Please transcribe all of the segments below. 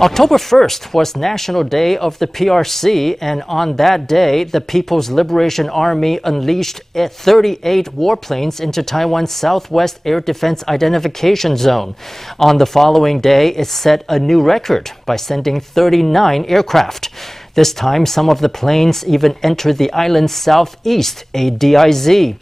October 1st was National Day of the PRC, and on that day, the People's Liberation Army unleashed 38 warplanes into Taiwan's Southwest Air Defense Identification Zone. On the following day, it set a new record by sending 39 aircraft. This time, some of the planes even entered the island's southeast, ADIZ.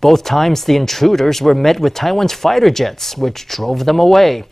Both times, the intruders were met with Taiwan's fighter jets, which drove them away.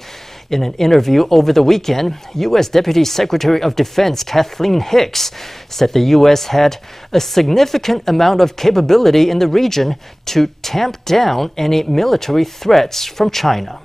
In an interview over the weekend, U.S. Deputy Secretary of Defense Kathleen Hicks said the U.S. had a significant amount of capability in the region to tamp down any military threats from China.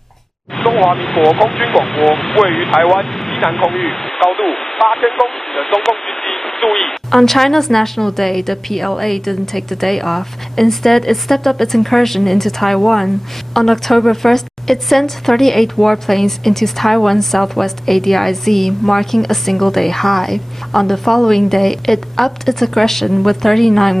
中华民国空军广播位于台湾西南空域，高度八千公尺的中共军机注意。On China's National Day, the PLA didn't take the day off. Instead, it stepped up its incursion into Taiwan. On October 1st, it sent 38 warplanes into Taiwan's southwest ADIZ, marking a single day high. On the following day, it upped its aggression with 39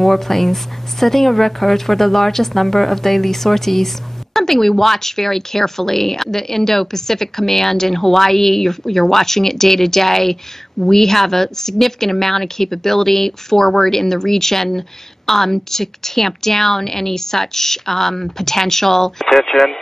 warplanes, setting a record for the largest number of daily sorties something we watch very carefully. The Indo Pacific Command in Hawaii, you're, you're, watching it day to day. We have a significant amount of capability forward in the region um, to tamp down any such um, potential. Attention,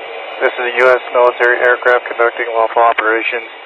this is a U.S. military aircraft conducting lawful operations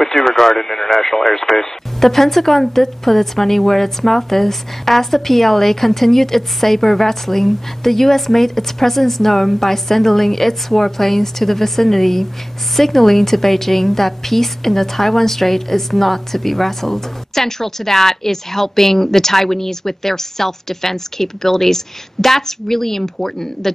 with due regard in international airspace. The Pentagon did put its money where its mouth is. As the PLA continued its saber rattling, the U.S. made its presence known by sending its warplanes to the vicinity, signaling to Beijing that peace in the Taiwan Strait is not to be rattled. Central to that is helping the Taiwanese with their self defense capabilities. That's really important. The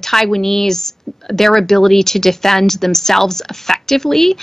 Taiwanese, their ability to defend themselves effectively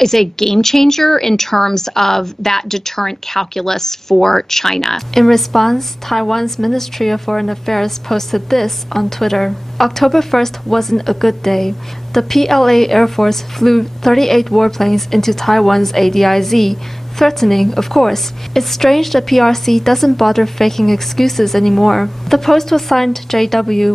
is a game changer in terms of that deterrent calculus for China. In response, Taiwan's Ministry of Foreign Affairs posted this on Twitter. October 1st wasn't a good day. The PLA Air Force flew 38 warplanes into Taiwan's ADIZ, threatening, of course. It's strange that PRC doesn't bother faking excuses anymore. The post was signed JW,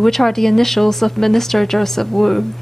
which are the initials of Minister Joseph Wu.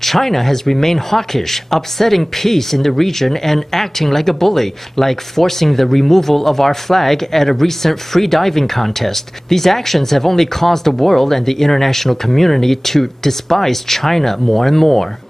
China has remained hawkish, upsetting peace in the region and acting like a bully, like forcing the removal of our flag at a recent free diving contest. These actions have only caused the world and the international community to despise China more and more.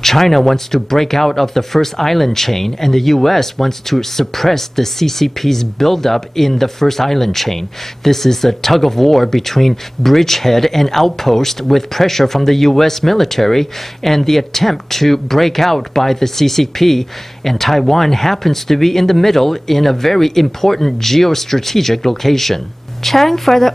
China wants to break out of the first island chain, and the U.S. wants to suppress the CCP's buildup in the first island chain. This is a tug of war between bridgehead and outpost with pressure from the U.S. military and the attempt to break out by the CCP. And Taiwan happens to be in the middle in a very important geostrategic location. Chang further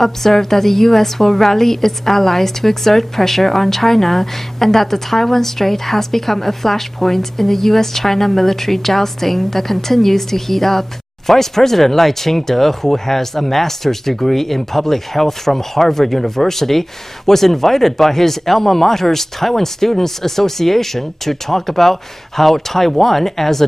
observed that the U.S. will rally its allies to exert pressure on China and that the Taiwan Strait has become a flashpoint in the U.S. China military jousting that continues to heat up. Vice President Lai Ching-te, who has a master's degree in public health from Harvard University, was invited by his alma mater's Taiwan Students Association to talk about how Taiwan as a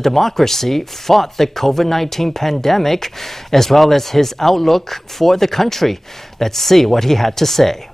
democracy fought the COVID-19 pandemic, as well as his outlook for the country. Let's see what he had to say.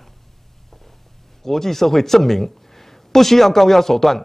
国际社会证明，不需要高压手段，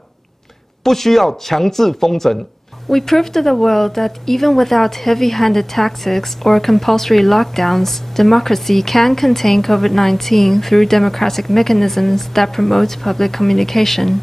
不需要强制封城。 We proved to the world that even without heavy handed tactics or compulsory lockdowns, democracy can contain COVID 19 through democratic mechanisms that promote public communication.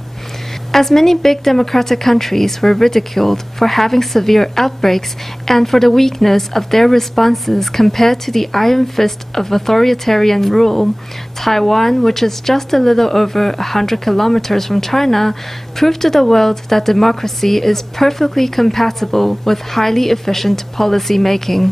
As many big democratic countries were ridiculed for having severe outbreaks and for the weakness of their responses compared to the iron fist of authoritarian rule, Taiwan, which is just a little over 100 kilometers from China, proved to the world that democracy is perfectly compatible with highly efficient policy making.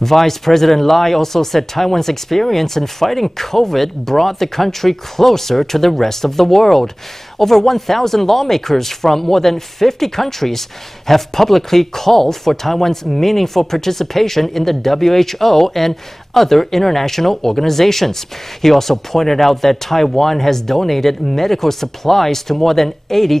Vice President Lai also said Taiwan's experience in fighting COVID brought the country closer to the rest of the world. Over 1,000 lawmakers from more than 50 countries have publicly called for Taiwan's meaningful participation in the WHO and other international organizations. He also pointed out that Taiwan has donated medical supplies to more than 80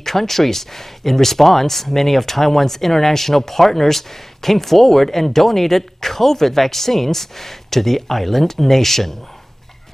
countries. In response, many of Taiwan's international partners came forward and donated COVID vaccines to the island nation.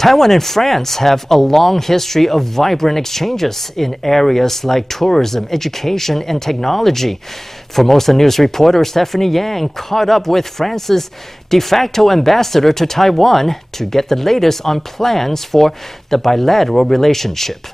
Taiwan and France have a long history of vibrant exchanges in areas like tourism, education, and technology. Formosa News reporter Stephanie Yang caught up with France's de facto ambassador to Taiwan to get the latest on plans for the bilateral relationship.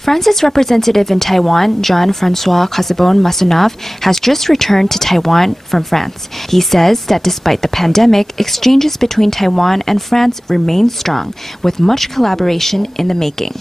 France's representative in Taiwan, Jean-Francois Casabonne-Masonnave, has just returned to Taiwan from France. He says that despite the pandemic, exchanges between Taiwan and France remain strong, with much collaboration in the making.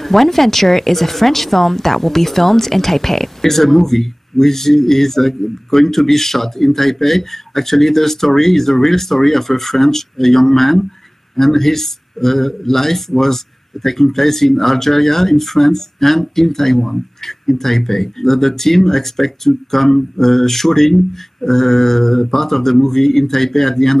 One venture is a French film that will be filmed in Taipei. It's a movie which is uh, going to be shot in Taipei. Actually, the story is a real story of a French young man, and his uh, life was taking place in Algeria, in France, and in Taiwan, in Taipei. The, the team expect to come uh, shooting uh, part of the movie in Taipei at the end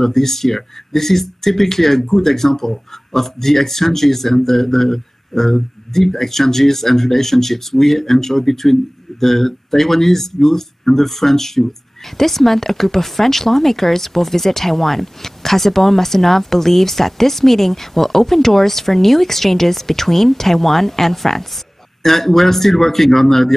of this year. This is typically a good example of the exchanges and the, the uh, deep exchanges and relationships we enjoy between the Taiwanese youth and the French youth. This month, a group of French lawmakers will visit Taiwan. Casabonne-Masonnave believes that this meeting will open doors for new exchanges between Taiwan and France. Uh, we're still working on uh, the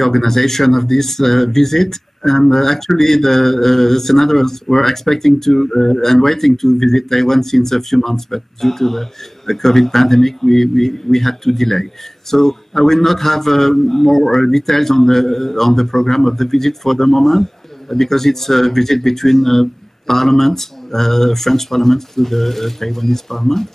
organization of this uh, visit. And uh, actually, the uh, senators were expecting to uh, and waiting to visit Taiwan since a few months, but due to the, the COVID pandemic, we, we, we had to delay. So I will not have more details on the on the program of the visit for the moment because it's a visit between uh, Parliament, uh, French Parliament to the uh, Taiwanese Parliament.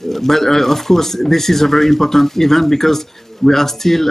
but of course, this is a very important event because we are still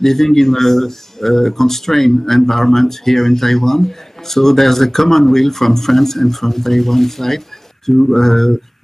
living in a, constrained environment here in Taiwan. So there's a common will from France and from Taiwan side to uh,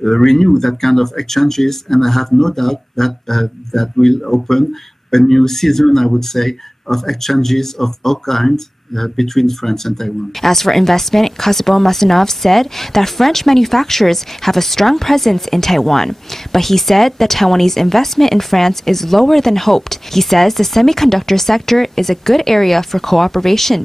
uh, renew that kind of exchanges, and I have no doubt that uh, that will open a new season, I would say, of exchanges of all kinds uh, between France and Taiwan. As for investment, Casabonne-Masonnave said that French manufacturers have a strong presence in Taiwan. But he said that Taiwanese investment in France is lower than hoped. He says the semiconductor sector is a good area for cooperation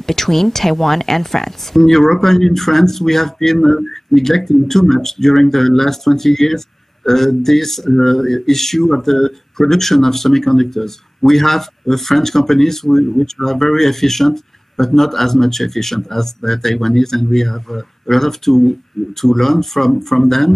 between Taiwan and France. In Europe and in France, we have been uh, neglecting too much during the last 20 years uh, this uh, issue of the production of semiconductors. We have uh, French companies which are very efficient but not as much efficient as the Taiwanese, and we have a lot of to to learn from from them,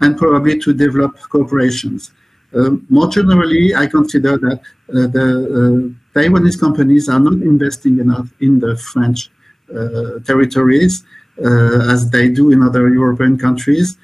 and probably to develop cooperations. Uh, more generally, I consider that uh, the uh, Taiwanese companies are not investing enough in the French uh, territories uh, as they do in other European countries.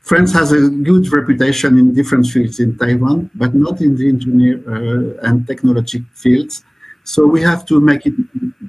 France has a good reputation in different fields in Taiwan, but not in the engineer uh, and technology fields. So we have to make it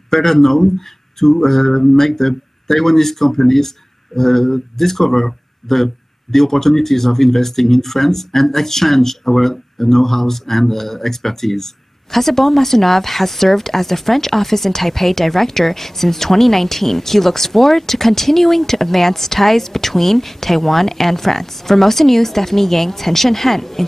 better known to uh, make the Taiwanese companies uh, discover the the opportunities of investing in France and exchange our know-hows and uh, expertise. Casabonne-Masonnave has served as the French office in Taipei director since 2019. He looks forward to continuing to advance ties between Taiwan and France. Formosa News, Stephanie Yang, Chen Han in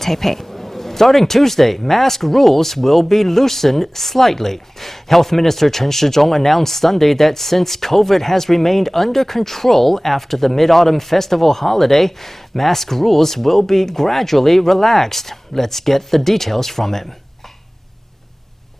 Taipei. Starting Tuesday, mask rules will be loosened slightly. Health Minister Chen Shizhong announced Sunday that since COVID has remained under control after the Mid Autumn Festival holiday, mask rules will be gradually relaxed. Let's get the details from him.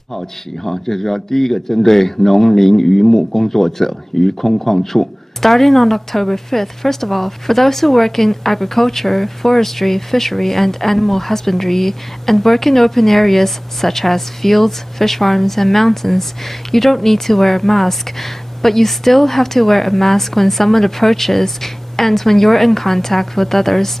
好奇哈，就是说第一个针对农林渔牧工作者与空旷处。 Starting on October 5th, first of all, for those who work in agriculture, forestry, fishery, and animal husbandry, and work in open areas such as fields, fish farms, and mountains, you don't need to wear a mask, but you still have to wear a mask when someone approaches and when you're in contact with others.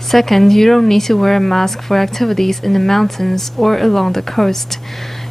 Second, you don't need to wear a mask for activities in the mountains or along the coast.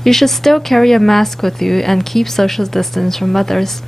You should still carry a mask with you and keep social distance from others.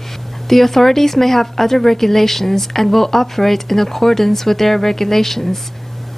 The authorities may have other regulations and will operate in accordance with their regulations.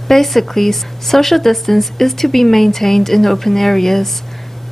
Basically, social distance is to be maintained in open areas.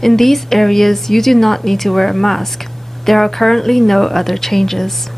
In these areas, you do not need to wear a mask. There are currently no other changes.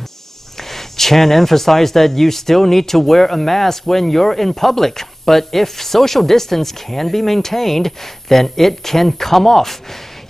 Chen emphasized that you still need to wear a mask when you're in public, but if social distance can be maintained, then it can come off.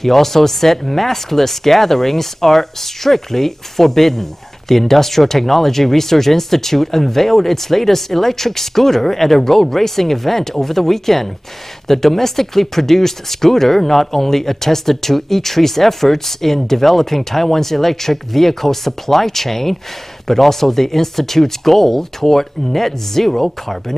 He also said maskless gatherings are strictly forbidden. The Industrial Technology Research Institute unveiled its latest electric scooter at a road racing event over the weekend. The domestically produced scooter not only attested to ITRI's efforts in developing Taiwan's electric vehicle supply chain, but also the Institute's goal toward net zero carbon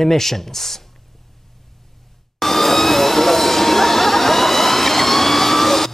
emissions.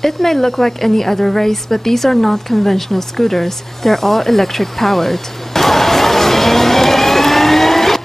It may look like any other race, but these are not conventional scooters. They're all electric powered.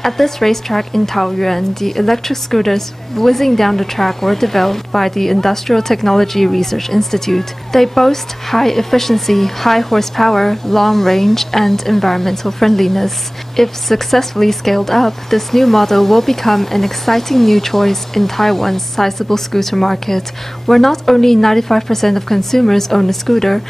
At this racetrack in Taoyuan, the electric scooters whizzing down the track were developed by the Industrial Technology Research Institute. They boast high efficiency, high horsepower, long range, and environmental friendliness. If successfully scaled up, this new model will become an exciting new choice in Taiwan's sizable scooter market, where not only 95% of consumers own a scooter,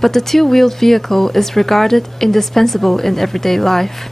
but the two wheeled vehicle is regarded indispensable in everyday life.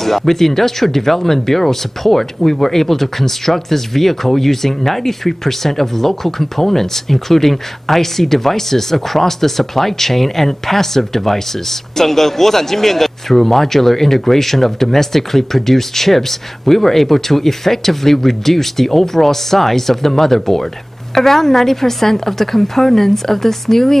With the Industrial Development Bureau support, we were able to construct this vehicle using 93% of local components, including IC devices across the supply chain and passive devices. Through modular integration of domestically produced chips, we were able to effectively reduce the overall size of the motherboard. Around 90% of the components of this newly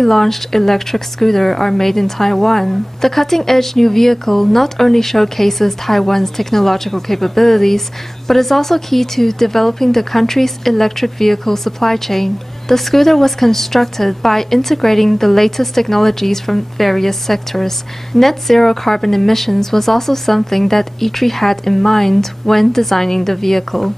launched electric scooter are made in Taiwan. The cutting edge new vehicle not only showcases Taiwan's technological capabilities, but is also key to developing the country's electric vehicle supply chain. The scooter was constructed by integrating the latest technologies from various sectors. Net zero carbon emissions was also something that ITRI had in mind when designing the vehicle.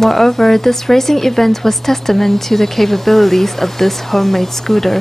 Moreover, this racing event was testament to the capabilities of this homemade scooter.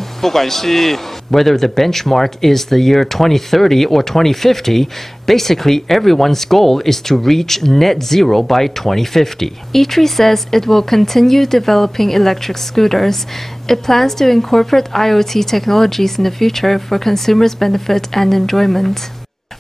Whether the benchmark is the year 2030 or 2050, basically everyone's goal is to reach net zero by 2050. ITRI says it will continue developing electric scooters. It plans to incorporate IoT technologies in the future for consumers' benefit and enjoyment.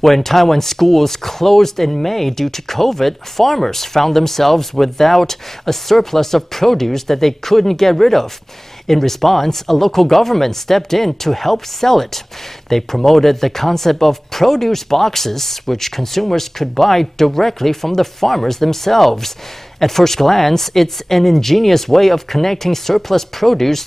When Taiwan schools closed in May due to COVID, farmers found themselves without a surplus of produce that they couldn't get rid of. In response, a local government stepped in to help sell it. They promoted the concept of produce boxes, which consumers could buy directly from the farmers themselves. At first glance, it's an ingenious way of connecting surplus produce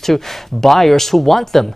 to buyers who want them.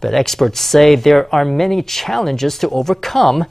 But experts say there are many challenges to overcome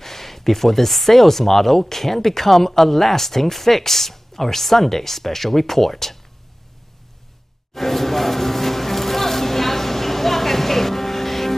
before this sales model can become a lasting fix. Our Sunday special report.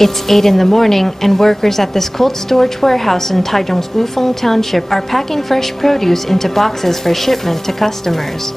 It's 8 in the morning, and workers at this cold storage warehouse in Taichung's Wufeng Township are packing fresh produce into boxes for shipment to customers.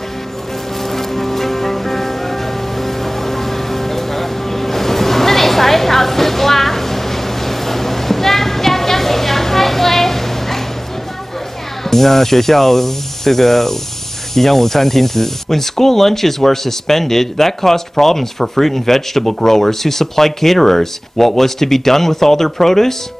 When school lunches were suspended, that caused problems for fruit and vegetable growers who supplied caterers. What was to be done with all their produce?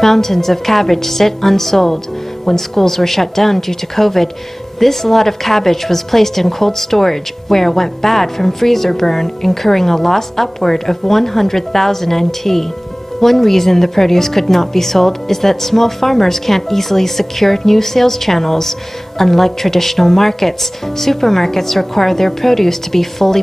Mountains of cabbage sit unsold. When schools were shut down due to COVID, this lot of cabbage was placed in cold storage, where it went bad from freezer burn, incurring a loss upward of 100,000 NT. One reason the produce could not be sold is that small farmers can't easily secure new sales channels. Unlike traditional markets, supermarkets require their produce to be fully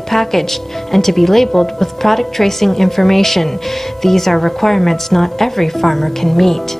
packaged and to be labeled with product tracing information. These are requirements not every farmer can meet.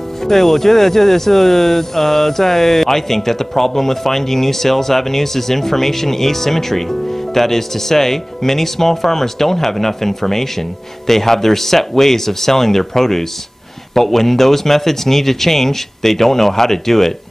I think that the problem with finding new sales avenues is information asymmetry. That is to say, many small farmers don't have enough information. They have their set ways of selling their produce. But when those methods need to change, they don't know how to do it.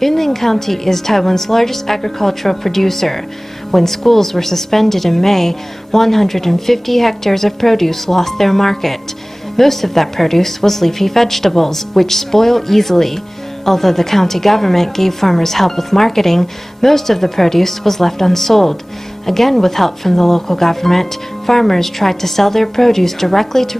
Yunlin County is Taiwan's largest agricultural producer. When schools were suspended in May, 150 hectares of produce lost their market. Most of that produce was leafy vegetables, which spoil easily. Although the county government gave farmers help with marketing, most of the produce was left unsold. Again, with help from the local government, farmers tried to sell their produce directly to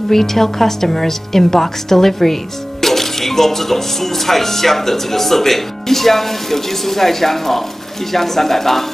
retail customers in box deliveries. 提供这种蔬菜箱的这个设备，一箱有机蔬菜箱哈、 一箱三百八。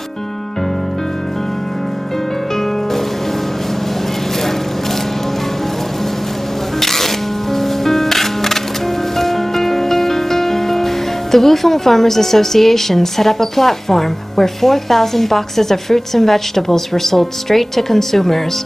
The Wufeng Farmers Association set up a platform where 4,000 boxes of fruits and vegetables were sold straight to consumers.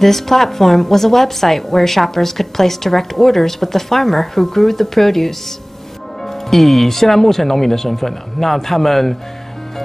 This platform was a website where shoppers could place direct orders with the farmer who grew the produce. 以现在目前农民的身份呢，那他们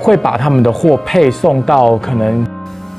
会把他们的货配送到可能。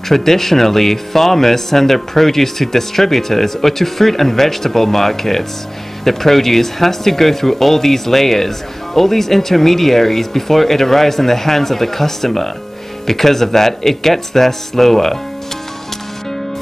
Traditionally, farmers send their produce to distributors or to fruit and vegetable markets. The produce has to go through all these layers, all these intermediaries before it arrives in the hands of the customer. Because of that, it gets there slower.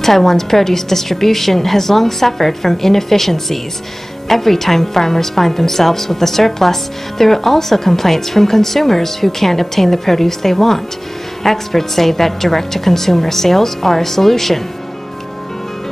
Taiwan's produce distribution has long suffered from inefficiencies. Every time farmers find themselves with a surplus, there are also complaints from consumers who can't obtain the produce they want. Experts say that direct to consumer sales are a solution.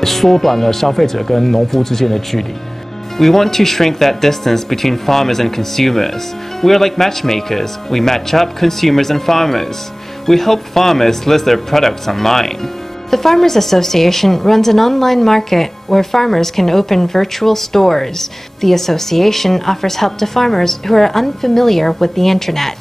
缩短了消费者跟农夫之间的距离。 We want to shrink that distance between farmers and consumers. We are like matchmakers. We match up consumers and farmers. We help farmers list their products online. The Farmers Association runs an online market where farmers can open virtual stores. The association offers help to farmers who are unfamiliar with the internet.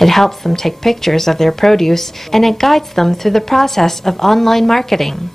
It helps them take pictures of their produce and it guides them through the process of online marketing.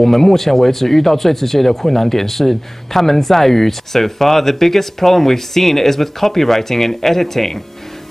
我们目前为止遇到最直接的困难点是，他们在于。So far, the biggest problem we've seen is with copywriting and editing.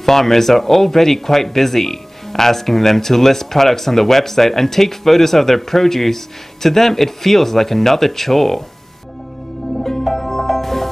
Farmers are already quite busy. Asking them to list products on the website and take photos of their produce, to them it feels like another chore.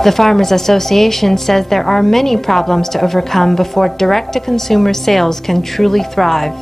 The Farmers Association says there are many problems to overcome before direct to consumer sales can truly thrive.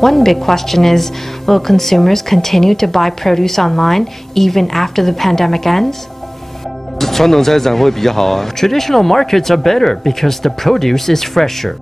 One big question is will consumers continue to buy produce online even after the pandemic ends? Traditional markets are better because the produce is fresher.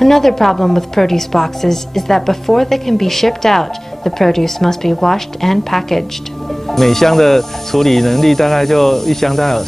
Another problem with produce boxes is that before they can be shipped out, the produce must be washed and packaged. 每箱的处理能力大概就一箱大概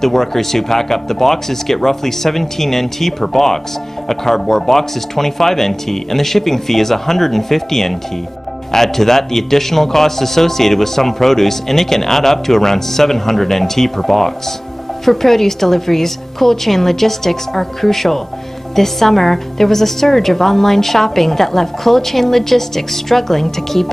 the workers who pack up the boxes get roughly 17 NT per box. A cardboard box is 25 NT, and the shipping fee is 150 NT. Add to that the additional costs associated with some produce, and it can add up to around 700 NT per box. For produce deliveries, cold chain logistics are crucial. This summer, there was a surge of online shopping that left cold chain logistics struggling to keep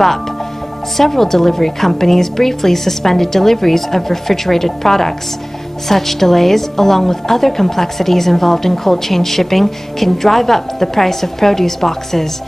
up. Several delivery companies briefly suspended deliveries of refrigerated products. Such delays, along with other complexities involved in cold chain shipping, can drive up the price of produce boxes.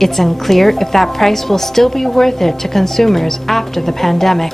It's unclear if that price will still be worth it to consumers after the pandemic.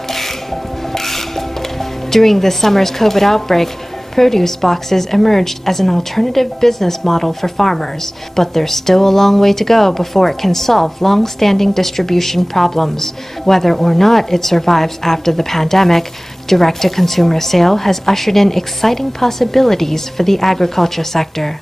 During this summer's COVID outbreak, produce boxes emerged as an alternative business model for farmers, but there's still a long way to go before it can solve long standing distribution problems. Whether or not it survives after the pandemic, direct to consumer sale has ushered in exciting possibilities for the agriculture sector.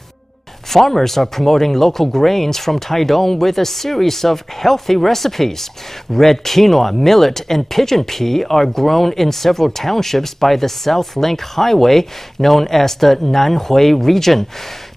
Farmers are promoting local grains from Taidong with a series of healthy recipes. Red quinoa, millet, and pigeon pea are grown in several townships by the South Link Highway, known as the Nanhui region.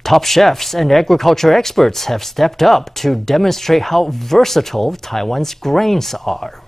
Top chefs and agriculture experts have stepped up to demonstrate how versatile Taiwan's grains are.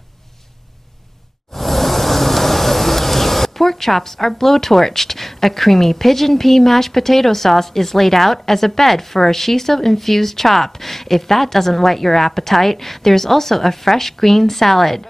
Pork chops are blowtorched. A creamy pigeon pea mashed potato sauce is laid out as a bed for a shiso infused chop. If that doesn't whet your appetite, there's also a fresh green salad.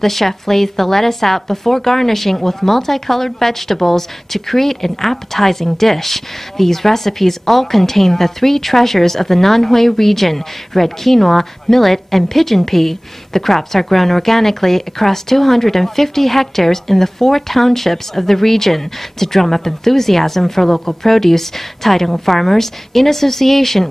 The chef lays the lettuce out before garnishing with multicolored vegetables to create an appetizing dish. These recipes all contain the three treasures of the Nanhui region red quinoa, millet, and pigeon pea. The crops are grown organically organically across 250 hectares in the four townships of the region to drum up enthusiasm for local produce. Taidong farmers, in association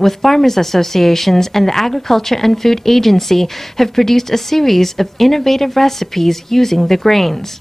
with farmers associations and the Agriculture and Food Agency, have produced a series of innovative recipes using the grains.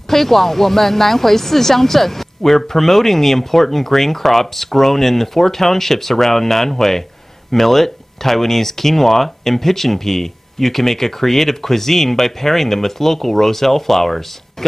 We're promoting the important grain crops grown in the four townships around Nanhui millet, Taiwanese quinoa, and pigeon pea. You can make a creative cuisine by pairing them with local roselle flowers. We're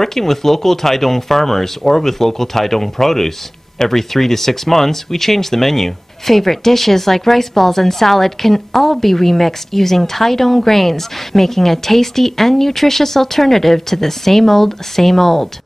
working with local Taidong farmers or with local Taidong produce. Every three to six months, we change the menu. Favorite dishes like rice balls and salad can all be remixed using Taidong grains, making a tasty and nutritious alternative to the same old, same old.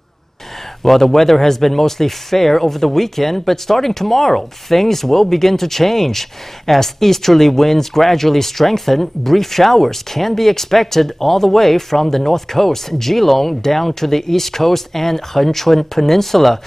Well, the weather has been mostly fair over the weekend, but starting tomorrow, things will begin to change. As easterly winds gradually strengthen, brief showers can be expected all the way from the north coast, Keelung, down to the east coast and Hengchun Peninsula.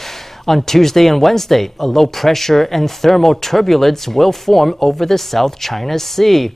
On Tuesday and Wednesday, a low pressure and thermal turbulence will form over the South China Sea.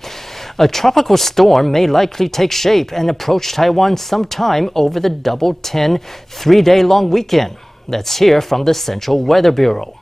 A tropical storm may likely take shape and approach Taiwan sometime over the double 10 three day long weekend. Let's hear from the Central Weather Bureau.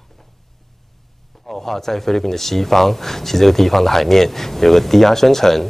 话在菲律宾的西方，其实这个地方的海面有个低压生成。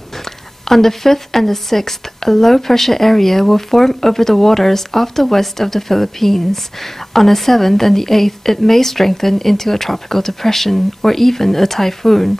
On the 5th and the 6th, a low pressure area will form over the waters off the west of the Philippines. On the 7th and the 8th, it may strengthen into a tropical depression or even a typhoon.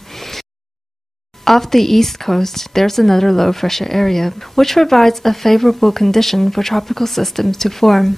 Off the east coast, there's another low pressure area, which provides a favorable condition for tropical systems to form.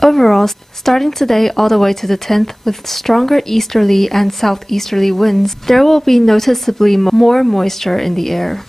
Overall, starting today all the way to the 10th, with stronger easterly and southeasterly winds, there will be noticeably more moisture in the air.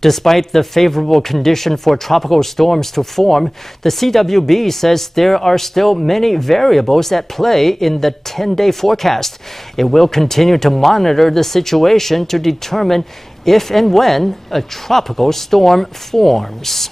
Despite the favorable condition for tropical storms to form, the CWB says there are still many variables at play in the 10 day forecast. It will continue to monitor the situation to determine if and when a tropical storm forms.